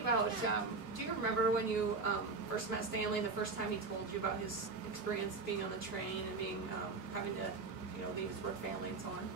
about, um, do you remember when you um, first met Stanley, the first time he told you about his experience being on the train and being, um, having to, you know, leave his work family and so on?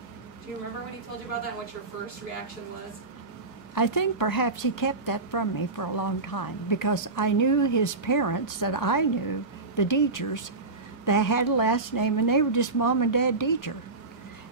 Do you remember when he told you about that and what your first reaction was? I think perhaps he kept that from me for a long time because I knew his parents that I knew, the Deegers, they had a last name and they were just mom and dad Deeger.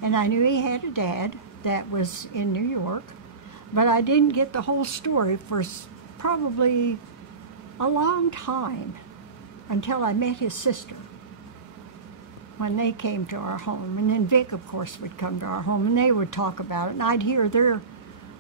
And I knew he had a dad that was in New York, but I didn't get the whole story for probably a long time until I met his sister when they came to our home. And then Vic, of course, would come to our home and they would talk about it. And I'd hear their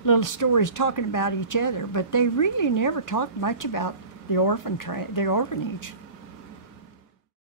little stories talking about each other, but they really never talked much about the orphan the orphanage.